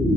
Halo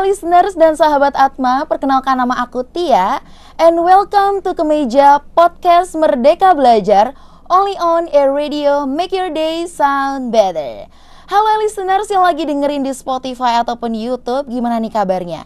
listeners dan sahabat Atma, perkenalkan nama aku Tia and welcome to Kemeja Podcast Merdeka Belajar only on Air Radio Make Your Day Sound Better. Halo listeners yang lagi dengerin di Spotify ataupun YouTube, gimana nih kabarnya?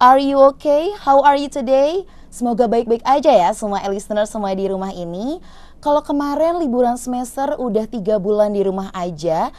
Are you okay? How are you today? Semoga baik-baik aja ya semua listeners semua di rumah ini. Kalau kemarin liburan semester udah tiga bulan di rumah aja,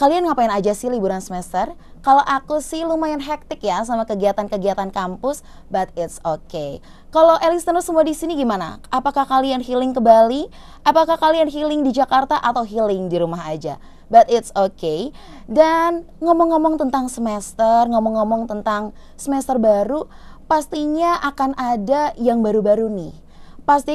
kalian ngapain aja sih liburan semester? Kalau aku sih lumayan hektik ya sama kegiatan-kegiatan kampus, but it's okay. Kalau listener semua di sini gimana? Apakah kalian healing ke Bali? Apakah kalian healing di Jakarta atau healing di rumah aja? But it's okay. Dan ngomong-ngomong tentang semester, ngomong-ngomong tentang semester baru, pastinya akan ada yang baru-baru nih. Pasti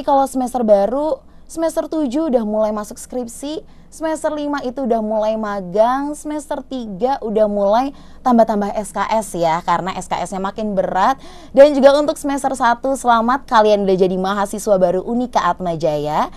kalau semester baru, semester 7 udah mulai masuk skripsi, semester 5 itu udah mulai magang, semester 3 udah mulai tambah-tambah SKS ya karena SKS-nya makin berat dan juga untuk semester 1 selamat kalian udah jadi mahasiswa baru Unika Atma Jaya.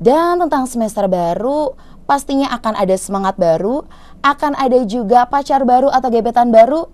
Dan tentang semester baru pastinya akan ada semangat baru, akan ada juga pacar baru atau gebetan baru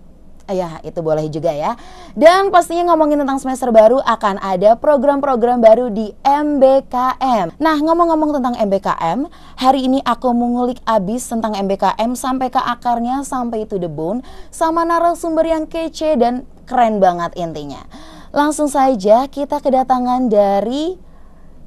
Ya, itu boleh juga ya. Dan pastinya ngomongin tentang semester baru akan ada program-program baru di MBKM. Nah, ngomong-ngomong tentang MBKM, hari ini aku mengulik abis tentang MBKM sampai ke akarnya, sampai itu the bone, sama narasumber yang kece dan keren banget intinya. Langsung saja kita kedatangan dari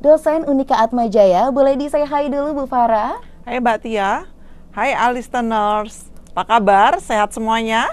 dosen Unika Atma Jaya. Boleh di say hi dulu Bu Farah? Hai Mbak Tia, hai listeners. Apa kabar? Sehat semuanya?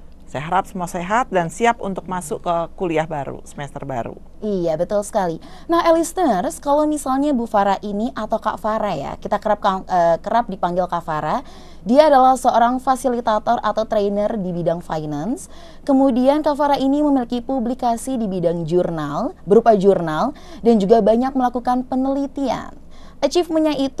Saya harap semua sehat dan siap untuk masuk ke kuliah baru, semester baru. Iya, betul sekali. Nah, listeners, kalau misalnya Bu Farah ini atau Kak Farah ya, kita kerap uh, kerap dipanggil Kak Farah. Dia adalah seorang fasilitator atau trainer di bidang finance. Kemudian Kak Farah ini memiliki publikasi di bidang jurnal, berupa jurnal dan juga banyak melakukan penelitian. Achievementnya itu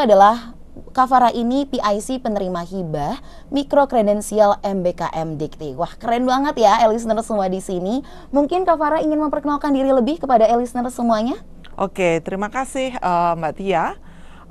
adalah Kavara ini PIC penerima hibah mikro kredensial MBKM Dikti. Wah, keren banget ya listener semua di sini. Mungkin Kavara ingin memperkenalkan diri lebih kepada listener semuanya? Oke, terima kasih uh, Mbak Tia.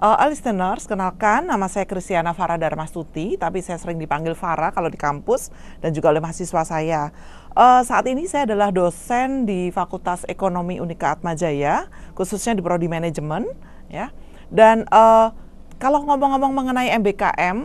Uh, listeners, kenalkan nama saya Kristiana Farah Darmastuti, tapi saya sering dipanggil Farah kalau di kampus dan juga oleh mahasiswa saya. Uh, saat ini saya adalah dosen di Fakultas Ekonomi Unika Atmajaya, khususnya di Prodi Manajemen, ya. Dan uh, kalau ngomong-ngomong mengenai MBKM,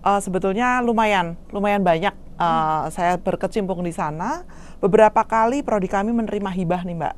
uh, eh, sebetulnya lumayan, lumayan banyak uh, hmm. saya berkecimpung di sana. Beberapa kali prodi kami menerima hibah nih Mbak.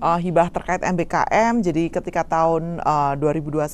Uh, hibah terkait MBKM. Jadi ketika tahun uh, 2021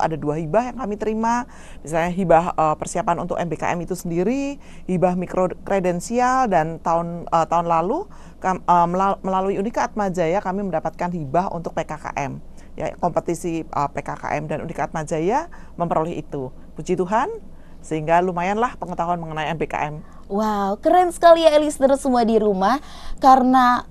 ada dua hibah yang kami terima. Misalnya hibah uh, persiapan untuk MBKM itu sendiri, hibah mikro kredensial dan tahun uh, tahun lalu kam, uh, melalui Unika Atmajaya kami mendapatkan hibah untuk PKKM ya kompetisi uh, PKKM dan Unikat Majaya memperoleh itu. Puji Tuhan, sehingga lumayanlah pengetahuan mengenai MBKM. Wow, keren sekali ya listener semua di rumah karena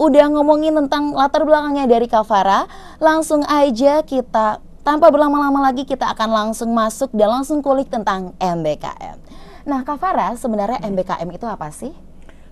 udah ngomongin tentang latar belakangnya dari Kavara, langsung aja kita tanpa berlama-lama lagi kita akan langsung masuk dan langsung kulik tentang MBKM. Nah, Kavara, sebenarnya MBKM itu apa sih?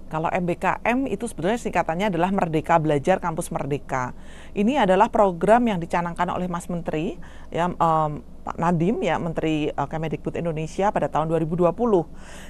Kalau MBKM itu sebetulnya singkatannya adalah Merdeka Belajar Kampus Merdeka. Ini adalah program yang dicanangkan oleh Mas Menteri ya um, Pak Nadim ya Menteri uh, Kemendikbud Indonesia pada tahun 2020.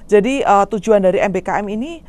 Jadi uh, tujuan dari MBKM ini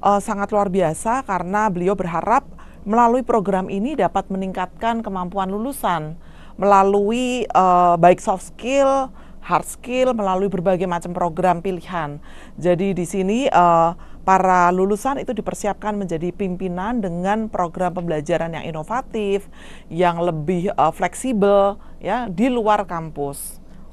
uh, sangat luar biasa karena beliau berharap melalui program ini dapat meningkatkan kemampuan lulusan melalui uh, baik soft skill, hard skill melalui berbagai macam program pilihan. Jadi di sini uh, para lulusan itu dipersiapkan menjadi pimpinan dengan program pembelajaran yang inovatif, yang lebih uh, fleksibel ya di luar kampus.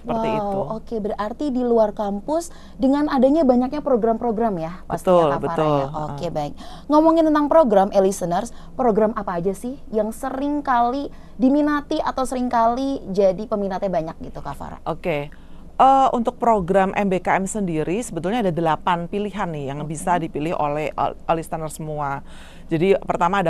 Seperti wow, itu. Oke, berarti di luar kampus dengan adanya banyaknya program-program ya, pastinya betul, betul. ya. Oke, uh. baik. Ngomongin tentang program, eh, listeners, program apa aja sih yang sering kali diminati atau sering kali jadi peminatnya banyak gitu, Kak Farah? Oke. Uh, untuk program MBKM sendiri sebetulnya ada delapan pilihan nih yang bisa dipilih oleh uh, listener semua. Jadi pertama ada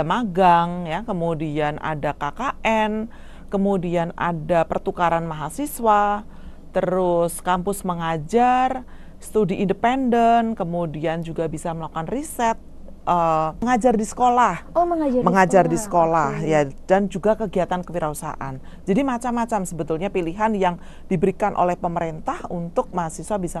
magang ya, kemudian ada KKN, kemudian ada pertukaran mahasiswa, terus kampus mengajar, studi independen, kemudian juga bisa melakukan riset, uh, mengajar di sekolah, oh mengajar, mengajar di sekolah, di sekolah okay. ya, dan juga kegiatan kewirausahaan. Jadi macam-macam sebetulnya pilihan yang diberikan oleh pemerintah untuk mahasiswa bisa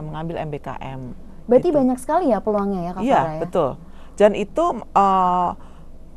mengambil MBKM. Berarti gitu. banyak sekali ya peluangnya ya, Kak Iya, ya? betul. Dan itu uh,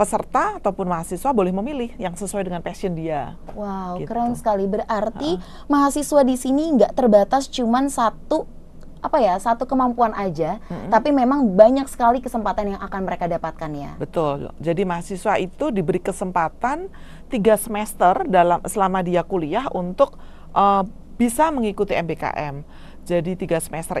peserta ataupun mahasiswa boleh memilih yang sesuai dengan passion dia. Wow, gitu. keren sekali. Berarti uh. mahasiswa di sini nggak terbatas cuman satu apa ya satu kemampuan aja, mm-hmm. tapi memang banyak sekali kesempatan yang akan mereka dapatkan ya. Betul. Jadi mahasiswa itu diberi kesempatan tiga semester dalam selama dia kuliah untuk uh, bisa mengikuti MBKM. Jadi tiga semester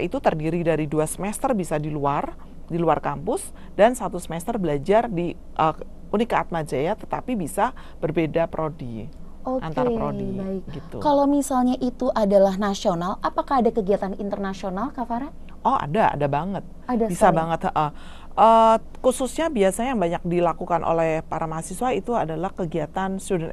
itu terdiri dari dua semester bisa di luar, di luar kampus, dan satu semester belajar di uh, Unika Atmajaya, tetapi bisa berbeda prodi. Oke, antar prodi baik. gitu. Kalau misalnya itu adalah nasional, apakah ada kegiatan internasional, Kak Farah? Oh ada, ada banget. Ada Bisa sekali. banget. Uh, uh, khususnya biasanya yang banyak dilakukan oleh para mahasiswa itu adalah kegiatan student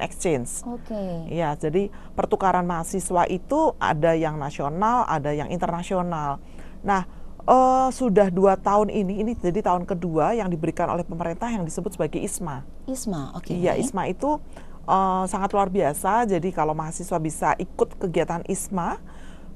exchange. Oke. Okay. Ya, jadi pertukaran mahasiswa itu ada yang nasional, ada yang internasional. Nah, uh, sudah dua tahun ini, ini jadi tahun kedua yang diberikan oleh pemerintah yang disebut sebagai ISMA. ISMA, oke. Okay. Iya, ISMA itu uh, sangat luar biasa. Jadi kalau mahasiswa bisa ikut kegiatan ISMA,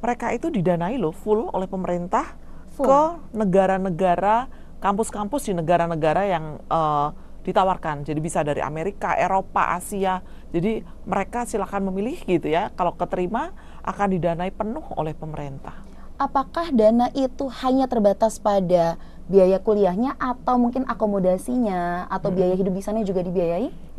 mereka itu didanai loh full oleh pemerintah full. ke negara-negara, kampus-kampus di negara-negara yang uh, ditawarkan. Jadi bisa dari Amerika, Eropa, Asia. Jadi mereka silakan memilih gitu ya. Kalau keterima akan didanai penuh oleh pemerintah. Apakah dana itu hanya terbatas pada biaya kuliahnya atau mungkin akomodasinya atau hmm. biaya hidup di sana juga dibiayai?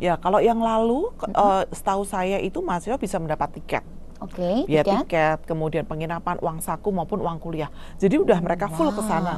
Ya, kalau yang lalu hmm. uh, setahu saya itu mahasiswa bisa mendapat tiket. Oke. Okay, biaya tiket. tiket, kemudian penginapan, uang saku maupun uang kuliah. Jadi udah mereka full wow. ke sana.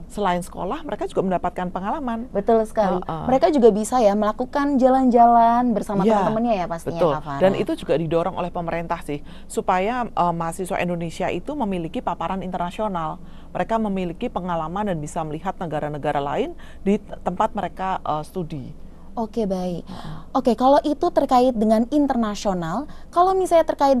Selain sekolah, mereka juga mendapatkan pengalaman. Betul sekali. Uh, uh. Mereka juga bisa ya melakukan jalan-jalan bersama ya, teman-temannya ya pastinya. Betul. Dan itu juga didorong oleh pemerintah sih supaya uh, mahasiswa Indonesia itu memiliki paparan internasional. Mereka memiliki pengalaman dan bisa melihat negara-negara lain di tempat mereka uh, studi. Oke baik. Oke kalau itu terkait dengan internasional, kalau misalnya terkait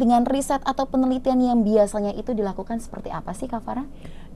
dengan riset atau penelitian yang biasanya itu dilakukan seperti apa sih Kak Farah?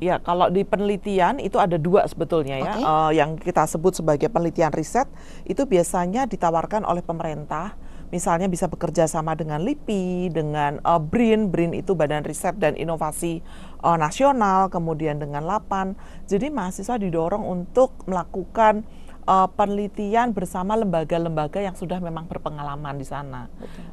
Ya kalau di penelitian itu ada dua sebetulnya ya, okay. uh, eh, yang kita sebut sebagai penelitian riset itu biasanya ditawarkan oleh pemerintah. Misalnya bisa bekerja sama dengan LIPI, dengan uh, BRIN, BRIN itu Badan Riset dan Inovasi uh, Nasional, kemudian dengan LAPAN. Jadi mahasiswa didorong untuk melakukan uh, penelitian bersama lembaga-lembaga yang sudah memang berpengalaman di sana. Betul.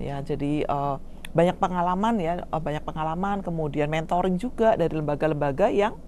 Ya, jadi uh, banyak pengalaman ya, uh, banyak pengalaman, kemudian mentoring juga dari lembaga-lembaga yang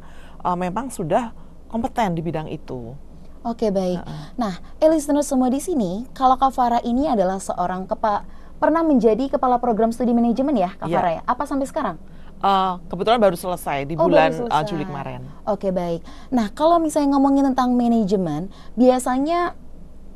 uh, memang sudah kompeten di bidang itu. Oke baik. Uh-uh. Nah, eh, listener semua di sini, kalau Kak Farah ini adalah seorang kepa pernah menjadi kepala program studi manajemen ya, Kak yeah. Farah ya? Apa sampai sekarang? Uh, kebetulan baru selesai di oh, bulan selesai. Uh, Juli kemarin. Oke okay, baik. Nah kalau misalnya ngomongin tentang manajemen, biasanya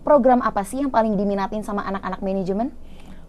program apa sih yang paling diminatin sama anak-anak manajemen?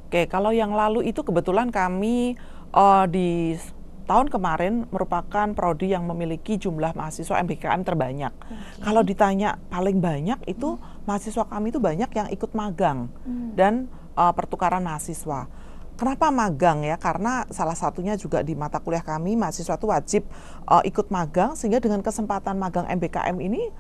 Oke, okay, kalau yang lalu itu kebetulan kami uh, di tahun kemarin merupakan prodi yang memiliki jumlah mahasiswa MBKM terbanyak. Okay. Kalau ditanya paling banyak itu hmm. mahasiswa kami itu banyak yang ikut magang hmm. dan uh, pertukaran mahasiswa. Kenapa magang ya? Karena salah satunya juga di mata kuliah kami mahasiswa itu wajib uh, ikut magang sehingga dengan kesempatan magang MBKM ini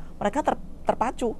mereka ter, terpacu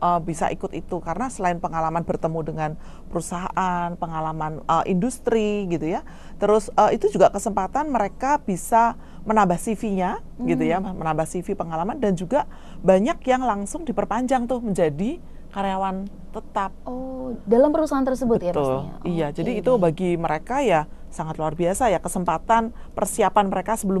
uh, bisa ikut itu karena selain pengalaman bertemu dengan perusahaan, pengalaman uh, industri gitu ya. Terus uh, itu juga kesempatan mereka bisa menambah CV-nya hmm. gitu ya, hmm. menambah CV pengalaman dan juga banyak yang langsung diperpanjang tuh menjadi karyawan tetap. Oh, dalam perusahaan tersebut ya Betul. ya pastinya. Oh, iya, okay, jadi itu bagi mereka ya sangat luar biasa ya kesempatan persiapan mereka sebelum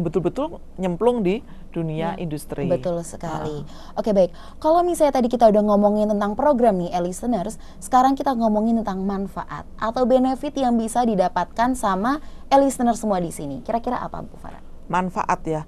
betul-betul nyemplung di dunia ya, industri. Betul sekali. Uh. Oke, baik. Kalau misalnya tadi kita udah ngomongin tentang program nih, listeners, sekarang kita ngomongin tentang manfaat atau benefit yang bisa didapatkan sama listeners semua di sini. Kira-kira apa, Bu Farah? Manfaat ya.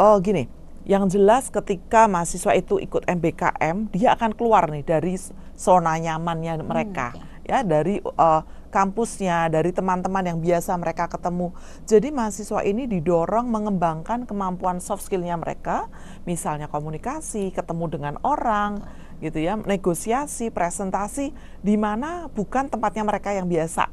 Oh, gini yang jelas ketika mahasiswa itu ikut MBKM, dia akan keluar nih dari zona nyamannya hmm, mereka, hmm, okay. ya dari uh, kampusnya, dari teman-teman yang biasa mereka ketemu. Jadi mahasiswa ini didorong mengembangkan kemampuan soft skillnya mereka, misalnya komunikasi, ketemu dengan orang, gitu ya, negosiasi, presentasi, di mana bukan tempatnya mereka yang biasa,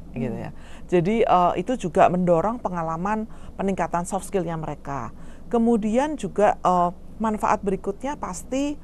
hmm. gitu ya. Jadi uh, itu juga mendorong pengalaman peningkatan soft skillnya mereka. Kemudian juga uh, manfaat berikutnya pasti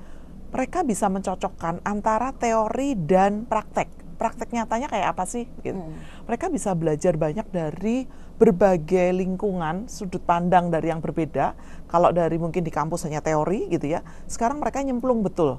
mereka bisa mencocokkan antara teori dan praktek. Praktek nyatanya kayak apa sih? Gitu. Hmm. Mereka bisa belajar banyak dari berbagai lingkungan, sudut pandang dari yang berbeda. Kalau dari mungkin di kampus hanya teori gitu ya, sekarang mereka nyemplung betul.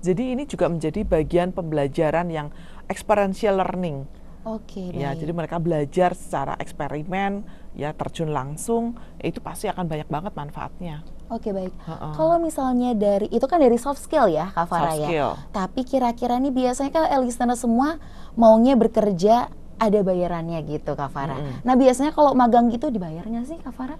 Jadi ini juga menjadi bagian pembelajaran yang experiential learning Oke. Okay, ya, jadi mereka belajar secara eksperimen, ya terjun langsung, itu pasti akan banyak banget manfaatnya. Oke okay, baik. Uh -uh. Kalau misalnya dari itu kan dari soft skill ya, Kak Farah ya. Tapi kira-kira nih biasanya kan listener semua maunya bekerja ada bayarannya gitu Kak Farah. Mm -hmm. Nah biasanya kalau magang gitu dibayarnya sih Kak Farah?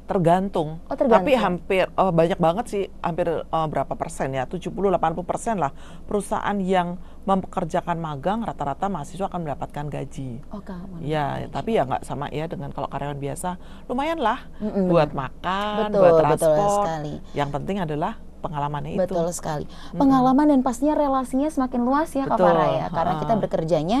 Tergantung. Oh tergantung. Tapi hampir oh, banyak banget sih, hampir uh, berapa persen ya, 70-80 persen lah perusahaan yang mempekerjakan magang rata-rata mahasiswa akan mendapatkan gaji. Oh. Ya, tapi ya nggak sama ya dengan kalau karyawan biasa. Lumayan lah mm -hmm. buat makan, betul, buat transport. Betul sekali. Yang penting adalah pengalamannya itu. Betul sekali. Pengalaman hmm. dan pastinya relasinya semakin luas ya Kak Farah ya. Karena kita bekerjanya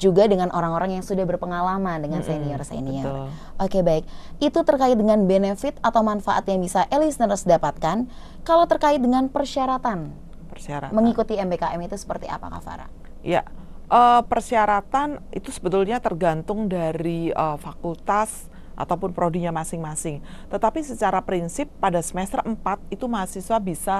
juga dengan orang-orang yang sudah berpengalaman dengan senior-senior. Oke baik. Itu terkait dengan benefit atau manfaat yang bisa e-listeners dapatkan. Kalau terkait dengan persyaratan, persyaratan. mengikuti MBKM itu seperti apa Kak Farah? Ya, uh, persyaratan itu sebetulnya tergantung dari uh, fakultas ataupun prodinya masing-masing. Tetapi secara prinsip pada semester 4 itu mahasiswa bisa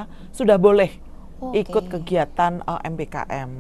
sudah boleh okay. ikut kegiatan uh, MBKM.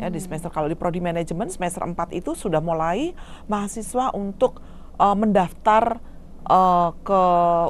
Ya hmm. di semester kalau di prodi manajemen semester 4 itu sudah mulai mahasiswa untuk uh, mendaftar uh, ke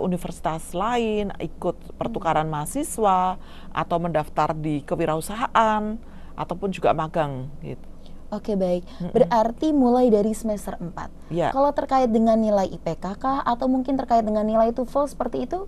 universitas lain, ikut pertukaran hmm. mahasiswa atau mendaftar di kewirausahaan ataupun juga magang gitu. Oke baik, berarti mulai dari semester 4. Ya. Kalau terkait dengan nilai IPK kah atau mungkin terkait dengan nilai TOEFL seperti itu?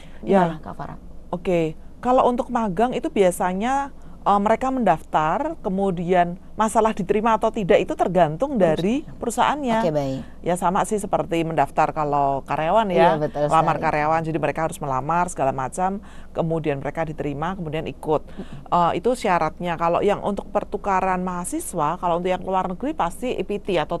Ya. Kak Farah? Oke, kalau untuk magang itu biasanya uh, mereka mendaftar, kemudian masalah diterima atau tidak itu tergantung dari perusahaannya. Oke, baik. Ya sama sih seperti mendaftar kalau karyawan ya, iya, betul lamar karyawan, jadi mereka harus melamar segala macam, kemudian mereka diterima, kemudian ikut. Uh, itu syaratnya. Kalau yang untuk pertukaran mahasiswa, kalau untuk yang luar negeri pasti IPT atau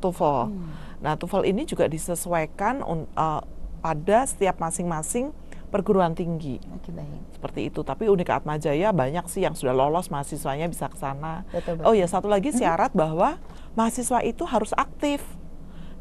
TOEFL. Hmm. Nah, TOEFL ini juga disesuaikan uh, pada setiap masing-masing perguruan tinggi. Oke, baik. Seperti itu. Tapi Unika Atmajaya banyak sih yang sudah lolos mahasiswanya bisa ke sana. Oh ya, satu lagi syarat bahwa mahasiswa itu harus aktif.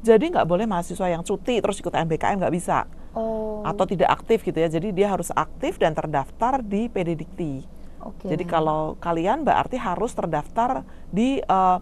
Jadi nggak boleh mahasiswa yang cuti terus ikut MBKM nggak bisa. Oh. Atau tidak aktif gitu ya. Jadi dia harus aktif dan terdaftar di PD Dikti. Oke. Jadi kalau kalian berarti harus terdaftar di uh,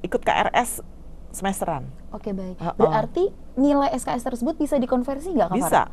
ikut KRS semesteran. Oke baik. Berarti nilai SKS tersebut bisa dikonversi nggak Bisa.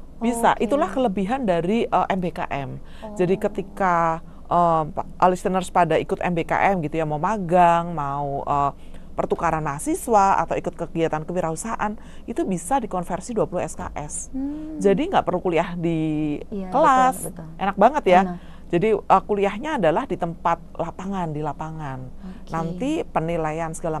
Bisa, okay. itulah kelebihan dari uh, eh, MBKM. Oh. Jadi ketika uh, listeners pada ikut MBKM gitu ya, mau magang, mau uh, pertukaran mahasiswa atau ikut kegiatan kewirausahaan itu bisa dikonversi 20 SKS. Hmm. Jadi nggak perlu kuliah di ya, kelas, betul, betul. enak banget ya. Enak. Jadi uh, kuliahnya adalah di tempat lapangan, di lapangan. Okay. Nanti penilaian segala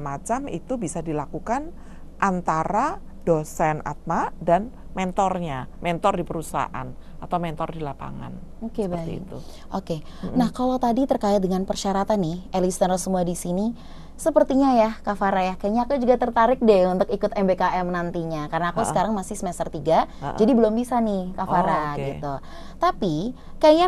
macam itu bisa dilakukan antara dosen Atma dan mentornya, mentor di perusahaan atau mentor di lapangan. Oke, okay, baik. itu. Oke. Okay. Mm-hmm. Nah, kalau tadi terkait dengan persyaratan nih, listener semua di sini, sepertinya ya Kak Farah ya, kayaknya aku juga tertarik deh untuk ikut MBKM nantinya karena aku uh sekarang masih semester 3, uh jadi belum bisa nih Kak Farah oh, okay. gitu. Tapi kayaknya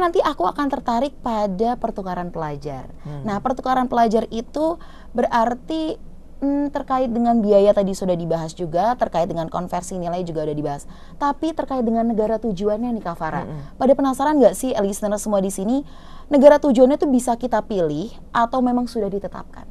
nanti aku akan tertarik pada pertukaran pelajar. Hmm. Nah, pertukaran pelajar itu berarti Hmm, terkait dengan biaya tadi sudah dibahas juga, terkait dengan konversi nilai juga udah dibahas. Tapi terkait dengan negara tujuannya nih Kak Farah. -hmm. Pada penasaran nggak sih listener semua di sini, negara tujuannya itu bisa kita pilih atau memang sudah ditetapkan?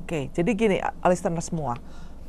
Oke, jadi gini listener semua.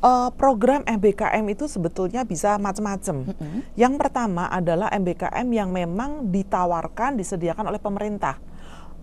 Uh, program MBKM itu sebetulnya bisa macam-macam. Mm -hmm. Yang pertama adalah MBKM yang memang ditawarkan, disediakan oleh pemerintah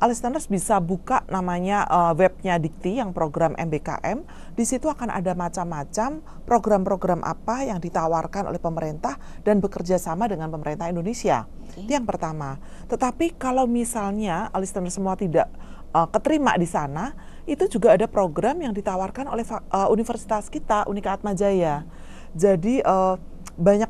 listeners bisa buka namanya uh, webnya Dikti yang program MBKM. Di situ akan ada macam-macam program-program apa yang ditawarkan oleh pemerintah dan bekerja sama dengan pemerintah Indonesia. Okay. Itu yang pertama. Tetapi kalau misalnya listeners semua tidak uh, keterima di sana, itu juga ada program yang ditawarkan oleh uh, universitas kita, Unika Atmajaya. Jadi uh, banyak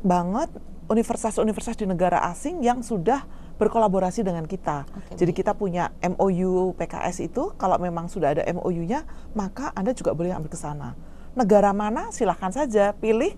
banget universitas-universitas di negara asing yang sudah berkolaborasi dengan kita. Okay, Jadi kita punya MOU PKS itu kalau memang sudah ada MOU-nya maka Anda juga boleh ambil ke sana. Negara mana silahkan saja pilih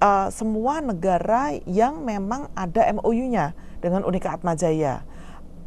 uh, semua negara yang memang ada MOU-nya dengan Unika Atmajaya.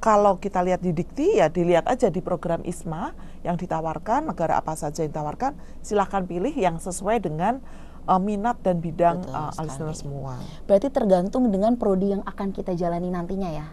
Kalau kita lihat di Dikti ya dilihat aja di program ISMA yang ditawarkan negara apa saja yang ditawarkan silahkan pilih yang sesuai dengan uh, minat dan bidang uh, listener semua. Berarti tergantung dengan prodi yang akan kita jalani nantinya ya?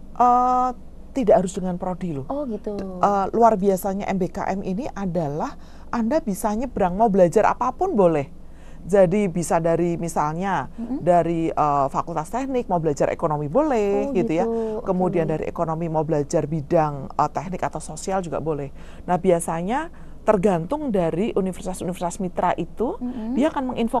Uh, tidak harus dengan prodi loh. Oh gitu. Uh, luar biasanya MBKM ini adalah Anda bisa nyebrang mau belajar apa pun boleh jadi bisa dari misalnya mm-hmm. dari uh, fakultas teknik mau belajar ekonomi boleh oh, gitu, ya. gitu ya. Kemudian okay. dari ekonomi mau belajar bidang uh, teknik atau sosial juga boleh. Nah, biasanya tergantung dari universitas-universitas mitra itu mm-hmm. dia akan menginfo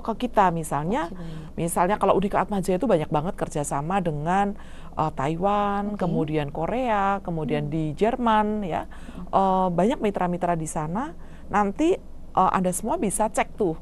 ke kita misalnya okay. misalnya kalau Unika Atmaja itu banyak banget kerjasama dengan uh, Taiwan okay. kemudian Korea kemudian mm. di Jerman ya uh, banyak mitra-mitra di sana nanti uh, anda semua bisa cek tuh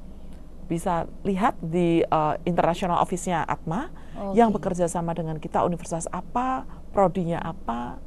bisa lihat di uh, international office-nya Atma okay. yang bekerja sama dengan kita universitas apa, prodinya apa,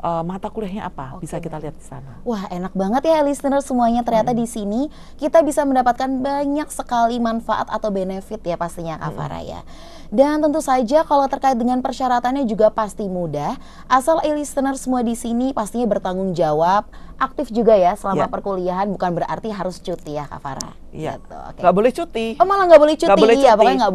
uh, mata kuliahnya apa okay. bisa kita lihat di sana. Wah enak banget ya listener semuanya ternyata hmm. di sini kita bisa mendapatkan banyak sekali manfaat atau benefit ya pastinya Kak hmm. Farah ya. Dan tentu saja kalau terkait dengan persyaratannya juga pasti mudah. Asal e-listener semua di sini pastinya bertanggung jawab, aktif juga ya selama yeah. perkuliahan bukan berarti harus cuti ya Kak Farah. Iya. Gitu, okay. Gak boleh cuti. Oh malah nggak boleh cuti. Gak boleh iya, cuti. pokoknya nggak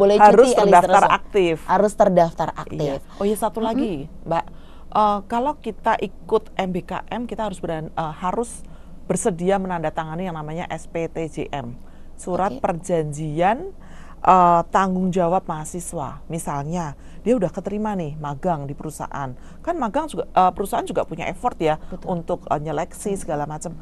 boleh cuti. Harus terdaftar aktif. Harus terdaftar aktif. Iya. Oh iya satu mm -hmm. lagi, Mbak. Uh, kalau kita ikut MBKM kita harus beran, uh, harus bersedia menandatangani yang namanya SPTJM, surat okay. perjanjian uh, tanggung jawab mahasiswa. Misalnya, dia udah keterima nih magang di perusahaan. Kan magang juga uh, perusahaan juga punya effort ya Betul. untuk uh, nyeleksi segala macam.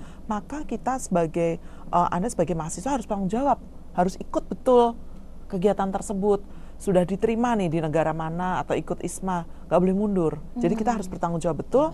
Maka kita sebagai uh, Anda sebagai mahasiswa harus tanggung jawab, harus ikut betul kegiatan tersebut. Sudah diterima nih di negara mana atau ikut ISMA, nggak boleh mundur. Jadi kita hmm. harus bertanggung jawab betul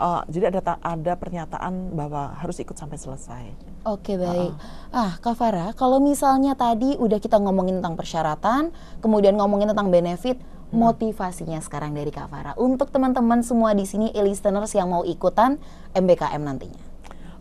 uh, jadi ada ada pernyataan bahwa harus ikut sampai selesai. Oke baik. Uh. Ah Kak Farah, kalau misalnya tadi udah kita ngomongin tentang persyaratan, kemudian ngomongin tentang benefit, hmm. motivasinya sekarang dari Kak Farah untuk teman-teman semua di sini e-listeners yang mau ikutan MBKM nantinya.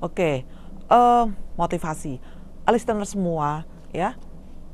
Oke, uh, motivasi e-listeners semua ya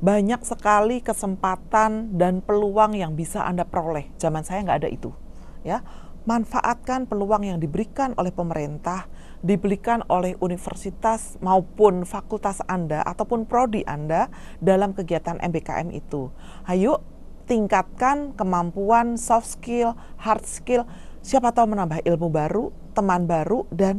banyak sekali kesempatan dan peluang yang bisa anda peroleh. Zaman saya nggak ada itu, ya manfaatkan peluang yang diberikan oleh pemerintah, diberikan oleh universitas maupun fakultas Anda ataupun prodi Anda dalam kegiatan MBKM itu. Ayo tingkatkan kemampuan soft skill, hard skill, siapa tahu menambah ilmu baru, teman baru dan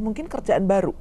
mungkin kerjaan baru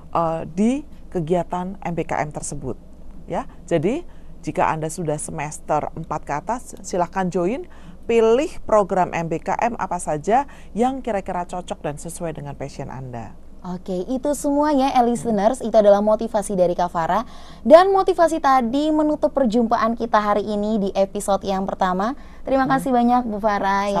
uh, di kegiatan MBKM tersebut. Ya, jadi jika Anda sudah semester 4 ke atas, silahkan join. Pilih program MBKM apa saja yang kira-kira cocok dan sesuai dengan passion Anda. Oke, itu semuanya eh, listeners, itu adalah motivasi dari Kavara Dan motivasi tadi menutup perjumpaan kita hari ini di episode yang pertama. Terima hmm. kasih banyak Bu Farah yang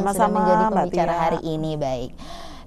sudah menjadi pembicara hari ini. Baik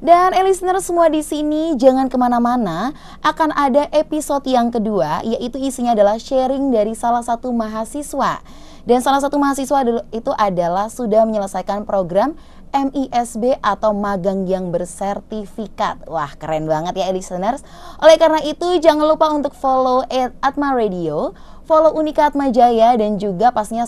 dan eh, listener semua di sini jangan ke mana-mana, akan ada episode yang kedua, yaitu isinya adalah sharing dari salah satu mahasiswa dan salah satu mahasiswa itu adalah sudah menyelesaikan program MISB atau magang yang bersertifikat. Wah, keren banget ya listeners. Oleh karena itu, jangan lupa untuk follow Atma Radio, follow Unika Atma Jaya dan juga pastinya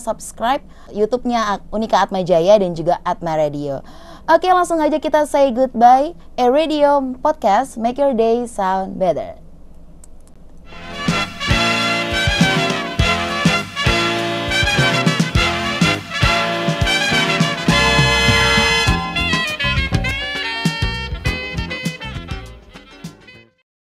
subscribe YouTube-nya Unika Atma Jaya dan juga Atma Radio. Oke, langsung aja kita say goodbye. A Radio Podcast, make your day sound better.